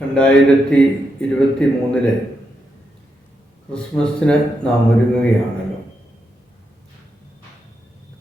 രണ്ടായിരത്തി ഇരുപത്തി മൂന്നിലെ ക്രിസ്മസിന് നാം ഒരുങ്ങുകയാണല്ലോ.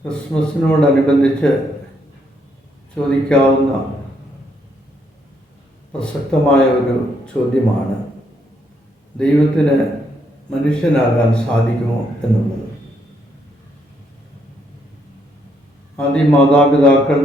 ക്രിസ്മസിനോടനുബന്ധിച്ച് ചോദിക്കാവുന്ന പ്രസക്തമായ ഒരു ചോദ്യമാണ് ദൈവത്തിന് മനുഷ്യനാകാൻ സാധിക്കുമോ എന്നുള്ളത്. ആദ്യ മാതാപിതാക്കൾ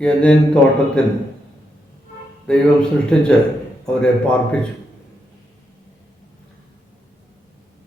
ഏതേൻ തോട്ടത്തിൽ ദൈവം സൃഷ്ടിച്ച് അവരെ പാർപ്പിച്ചു.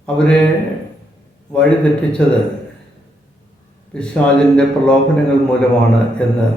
അവരെ വഴിതെറ്റിച്ചത് പിശാചിന്റെ പ്രലോഭനങ്ങൾ മൂലമാണ് എന്ന്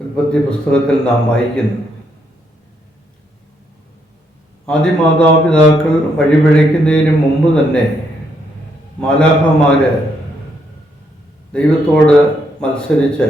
ഉൽപ്പത്തി പുസ്തകത്തിൽ നാം വായിക്കുന്നു. ആദ്യ മാതാപിതാക്കൾ വഴിപിഴയ്ക്കുന്നതിന് മുമ്പ് തന്നെ മാലാഹമാർ ദൈവത്തോട് മത്സരിച്ച്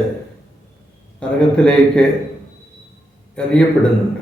നരകത്തിലേക്ക് എറിയപ്പെടുന്നുണ്ട്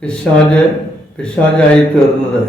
പിശാജ് പിശാജായി തീർന്നത്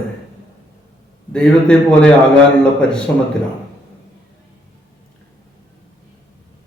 ദൈവത്തെ പോലെ ആകാനുള്ള പരിശ്രമത്തിലാണ്.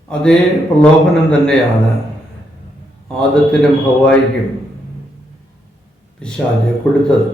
അതേ പ്രലോഭനം തന്നെയാണ് ആദത്തിനും ഹവായിക്കും പിശാജ് കൊടുത്തത്.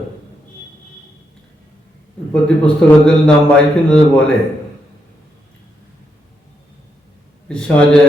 ഉൽപ്പത്തി പുസ്തകത്തിൽ നാം വായിക്കുന്നത് പോലെ പിശാജ്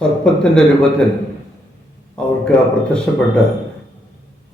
സർപ്പത്തിന്റെ രൂപത്തിൽ അവർക്ക് പ്രത്യക്ഷപ്പെട്ട്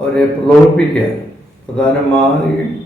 അവരെ പ്രലോഭിപ്പിക്കുക. പ്രധാനമായി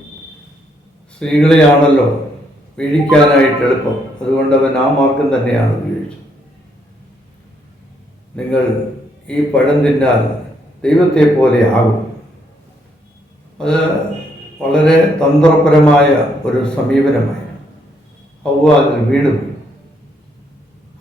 സ്ത്രീകളെയാണല്ലോ വീഴിക്കാനായിട്ട് എളുപ്പം. അതുകൊണ്ട് അവൻ ആ മാർഗം തന്നെയാണ് ഉപയോഗിച്ചത്. നിങ്ങൾ ഈ പഴം തിന്നാൽ ദൈവത്തെ പോലെ ആകും. അത് വളരെ തന്ത്രപരമായ ഒരു സമീപനമായി. ഹൗവ അതിൽ വീണു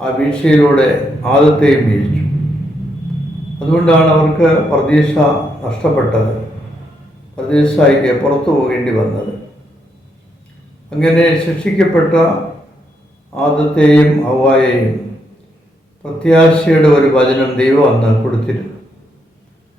ആ വീഴ്ചയിലൂടെ ആദത്തെയും വീഴ്ചു. അതുകൊണ്ടാണ് അവർക്ക് പ്രതീക്ഷ നഷ്ടപ്പെട്ടത്. പ്രതീക്ഷയ്ക്ക് പുറത്തു പോകേണ്ടി വന്നത്. അങ്ങനെ ശിക്ഷിക്കപ്പെട്ട ആദത്തെയും ഹവായെയും പ്രത്യാശയുടെ ഒരു വചനം ദൈവം അന്ന് കൊടുത്തിരുന്നു.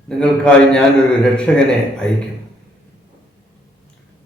നിങ്ങൾക്കായി ഞാനൊരു രക്ഷകനെ അയക്കും.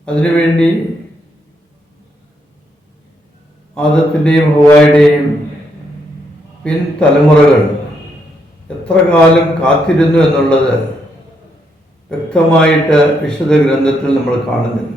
അതിനുവേണ്ടി ആദത്തിന്റെയും ഹവായുടെയും പിൻതലമുറകൾ എത്ര കാലം കാത്തിരുന്നു എന്നുള്ളത് വ്യക്തമായിട്ട് വിശുദ്ധ ഗ്രന്ഥത്തിൽ നമ്മൾ കാണുന്നില്ല.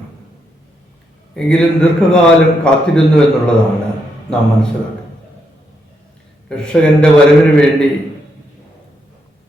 എങ്കിലും ദീർഘകാലം കാത്തിരുന്നു എന്നുള്ളതാണ് നാം മനസ്സിലാക്കുന്നത്. രക്ഷകന്റെ വരവിന് വേണ്ടി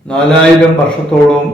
നാലായിരം വർഷത്തോളം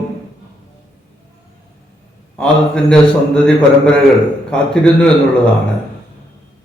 ആദത്തിന്റെ സന്തതി പരമ്പരകൾ കാത്തിരുന്നു എന്നുള്ളതാണ്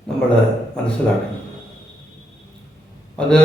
നമ്മൾ മനസ്സിലാക്കുന്നത്. അത്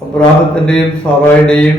അബ്രാഹത്തിന്റെയും സാറായുടെയും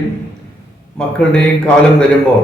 മക്കളുടെയും കാലം വരുമ്പോൾ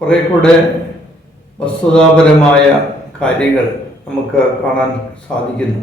കുറേ കൂടെ വസ്തുതാപരമായ കാര്യങ്ങൾ നമുക്ക് കാണാൻ സാധിക്കുന്നു.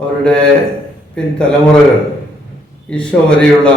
അവരുടെ പിൻതലമുറകൾ ഈശോ വരെയുള്ള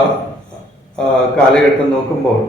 കാലഘട്ടം നോക്കുമ്പോൾ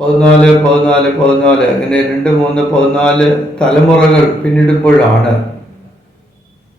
പതിനാല് പതിനാല് പതിനാല് അങ്ങനെ രണ്ട് മൂന്ന് പതിനാല് തലമുറകൾ പിന്നിടുമ്പോഴാണ്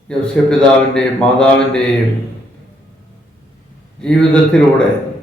യോസ്യപിതാവിന്റെയും മാതാവിന്റെയും ജീവിതത്തിലൂടെ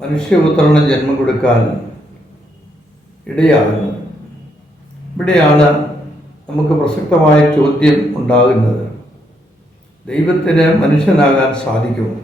മനുഷ്യപുത്രന് ജന്മം കൊടുക്കാൻ ഇടയാകുന്നത്. ഇവിടെയാണ് നമുക്ക് പ്രസക്തമായ ചോദ്യം ഉണ്ടാകുന്നത്. ദൈവത്തിന് മനുഷ്യനാകാൻ സാധിക്കുമോ?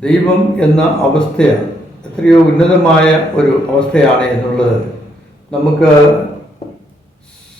ദൈവം എന്ന അവസ്ഥയാണ് എത്രയോ ഉന്നതമായ ഒരു അവസ്ഥയാണ് എന്നുള്ളത് നമുക്ക്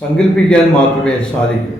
സങ്കല്പിക്കാൻ മാത്രമേ സാധിക്കൂ.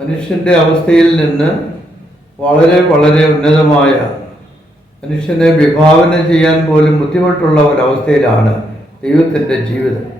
മനുഷ്യന്റെ അവസ്ഥയിൽ നിന്ന് വളരെ വളരെ ഉന്നതമായ മനുഷ്യനെ വിഭാവന ചെയ്യാൻ പോലും ബുദ്ധിമുട്ടുള്ള ഒരവസ്ഥയിലാണ് ദൈവത്തിന്റെ ജീവിതം.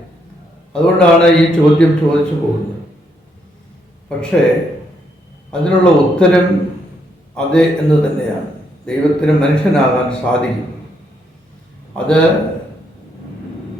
അതുകൊണ്ടാണ് ഈ ചോദ്യം ചോദിച്ചു പോകുന്നത്. പക്ഷേ അതിനുള്ള ഉത്തരം അതെ എന്ന് തന്നെയാണ്. ദൈവത്തിന് മനുഷ്യനാകാൻ സാധിക്കും. അത്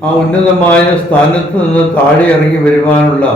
ആ ഉന്നതമായ സ്ഥാനത്ത് നിന്ന് താഴെ ഇറങ്ങി വരുവാനുള്ള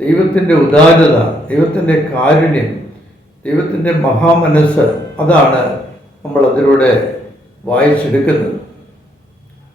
ദൈവത്തിന്റെ ഉദാരത ദൈവത്തിന്റെ കാരുണ്യം ദൈവത്തിന്റെ മഹാമനസ് അതാണ് നമ്മൾ അതിലൂടെ വായിച്ചെടുക്കുന്നത്.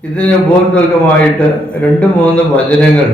ഇതിന് ബോധകമായിട്ട് രണ്ട് മൂന്ന് വചനങ്ങൾ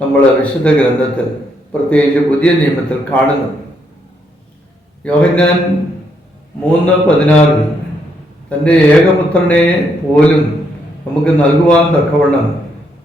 നമ്മൾ വിശുദ്ധ ഗ്രന്ഥത്തിൽ പ്രത്യേകിച്ച് പുതിയ നിയമത്തിൽ കാണുന്നു. യോഹന്നാൻ മൂന്ന് പതിനാറിൽ തന്റെ ഏകപുത്രനെ പോലും നമുക്ക് നൽകുവാൻ തക്കവണ്ണം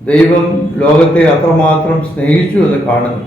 ദൈവം ലോകത്തെ അത്രമാത്രം സ്നേഹിച്ചു എന്ന് കാണുന്നു.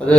അത്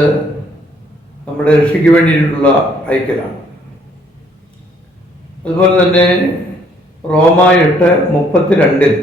നമ്മുടെ രക്ഷയ്ക്ക് വേണ്ടിയിട്ടുള്ള ഐക്യനാണ് അതുപോലെ തന്നെ റോമ എട്ട് മുപ്പത്തിരണ്ടിൽ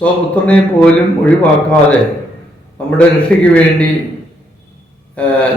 സ്വപുത്രനെ പോലും ഒഴിവാക്കാതെ നമ്മുടെ രക്ഷയ്ക്ക് വേണ്ടി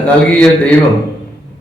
നൽകിയ ദൈവം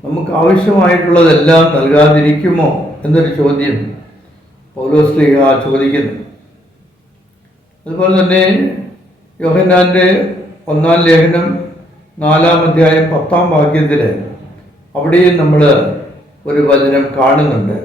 നമുക്ക് ആവശ്യമായിട്ടുള്ളതെല്ലാം നൽകാതിരിക്കുമോ എന്നൊരു ചോദ്യം പൗലോസ്ലിഹ ചോദിക്കുന്നു അതുപോലെ തന്നെ യോഹന്നാന്റെ ഒന്നാം ലേഖനം നാലാം അധ്യായം പത്താം വാക്യത്തിൽ അവിടെയും നമ്മൾ ഒരു വചനം കാണുന്നുണ്ട്.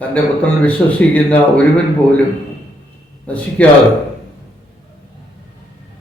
തന്റെ പുത്രൻ വിശ്വസിക്കുന്ന ഒരുവൻ പോലും നശിക്കാതെ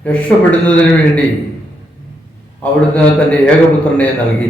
രക്ഷപ്പെടുന്നതിന് വേണ്ടി അവിടുന്ന് തന്റെ ഏകപുത്രനെ നൽകി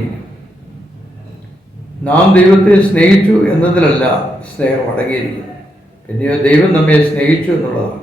നാം ദൈവത്തെ സ്നേഹിച്ചു എന്നതിലല്ല സ്നേഹം അടങ്ങിയിരിക്കുന്നു പിന്നെയോ ദൈവം നമ്മെ സ്നേഹിച്ചു എന്നുള്ളതാണ്.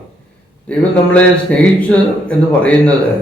ദൈവം നമ്മളെ സ്നേഹിച്ചു എന്ന് പറയുന്നത്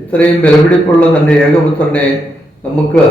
ഇത്രയും വിലപിടിപ്പുള്ള തന്റെ ഏകപുത്രനെ നമുക്ക്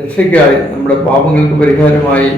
രക്ഷയ്ക്കായി നമ്മുടെ പാപങ്ങൾക്ക് പരിഹാരമായി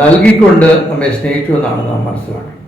നൽകിക്കൊണ്ട് നമ്മെ സ്നേഹിച്ചു എന്നാണ് നാം മനസ്സിലാക്കുന്നത്.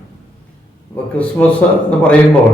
അപ്പോൾ ക്രിസ്മസ് എന്ന് പറയുമ്പോൾ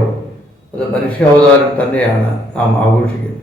അത് മനുഷ്യാവതാരം തന്നെയാണ് നാം ആഘോഷിക്കുന്നത്.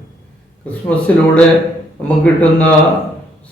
ക്രിസ്മസിലൂടെ നമുക്ക് കിട്ടുന്ന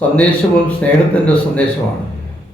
സന്ദേശവും സ്നേഹത്തിന്റെ സന്ദേശമാണ്.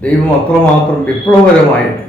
ദൈവം അത്രമാത്രം വിപ്ലവകരമായിട്ട്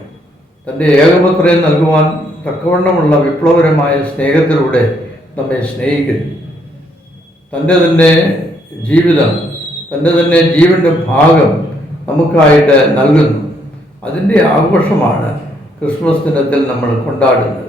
തന്റെ ഏകപുത്രനെ നൽകുവാൻ തക്കവണ്ണമുള്ള വിപ്ലവകരമായ സ്നേഹത്തിലൂടെ നമ്മെ സ്നേഹിക്കുന്നു. തന്റെ തന്നെ ജീവിതം തന്റെ തന്നെ ജീവന്റെ ഭാഗം നമുക്കായിട്ട് നൽകുന്നു. അതിന്റെ ആഘോഷമാണ് ക്രിസ്മസ് ദിനത്തിൽ നമ്മൾ കൊണ്ടാടുന്നത്.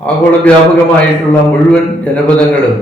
ആഗോള വ്യാപകമായിട്ടുള്ള മുഴുവൻ ജനപദങ്ങളും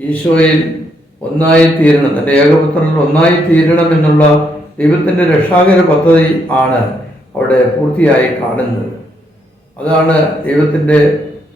ഈശോയിൽ ഒന്നായി തീരണം തന്റെ ഏകപുത്രനിൽ ഒന്നായി തീരണം എന്നുള്ള ദൈവത്തിന്റെ രക്ഷാകര പദ്ധതി ആണ് അവിടെ പൂർത്തിയായി കാണുന്നത്. അതാണ് ദൈവത്തിന്റെ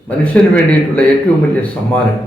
മനുഷ്യന് വേണ്ടിയിട്ടുള്ള ഏറ്റവും വലിയ സമ്മാനം.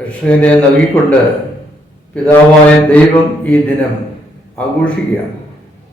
രക്ഷകനെ നൽകിക്കൊണ്ട് പിതാവായ ദൈവം ഈ ദിനം ആഘോഷിക്കുകയാണ്.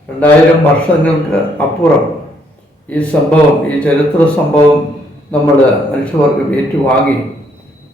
രണ്ടായിരം വർഷങ്ങൾക്ക് അപ്പുറം ഈ സംഭവം ഈ ചരിത്ര സംഭവം നമ്മൾ മനുഷ്യവർഗം ഏറ്റുവാങ്ങി.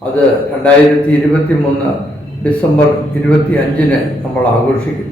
അത് രണ്ടായിരത്തി ഇരുപത്തി മൂന്ന് ഡിസംബർ ഇരുപത്തി അഞ്ചിന് നമ്മൾ ആഘോഷിക്കും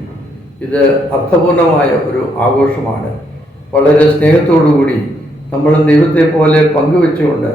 ഇത് അർത്ഥപൂർണമായ ഒരു ആഘോഷമാണ്. വളരെ സ്നേഹത്തോടുകൂടി നമ്മൾ ദൈവത്തെ പോലെ പങ്കുവെച്ചുകൊണ്ട്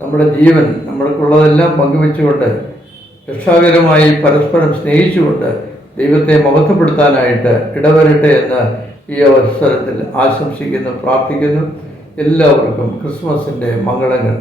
നമ്മുടെ ജീവൻ നമ്മൾക്കുള്ളതെല്ലാം പങ്കുവെച്ചുകൊണ്ട് രക്ഷാകരമായി പരസ്പരം സ്നേഹിച്ചുകൊണ്ട് ദൈവത്തെ മഹത്വപ്പെടുത്താനായിട്ട് ഇടവരട്ടെ എന്ന് ഈ അവസരത്തിൽ ആശംസിക്കുന്നു പ്രാർത്ഥിക്കുന്നു. എല്ലാവർക്കും ക്രിസ്മസിന്റെ മംഗളങ്ങൾ.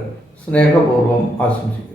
സ്നേഹപൂർവം ആശംസിക്കുന്നു.